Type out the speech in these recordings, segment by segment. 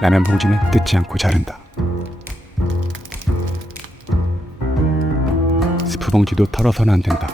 라면 봉지는 뜯지 않고 자른다. 스프 봉지도 털어서는 안 된다.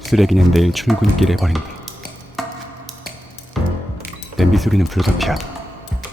쓰레기는 내일 출근길에 버린다. 냄비 소리는 불가피하다.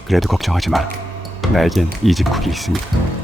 그래도 걱정하지 마라. 나에겐 이직쿡이 있으니까.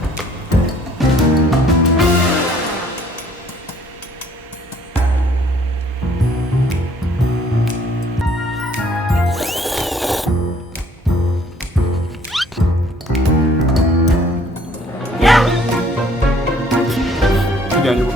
그게 아니고.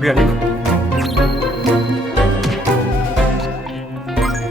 그게 아니고.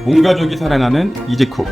온 가족이 사랑하는 이직쿡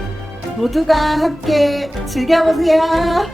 모두가 함께 즐겨보세요.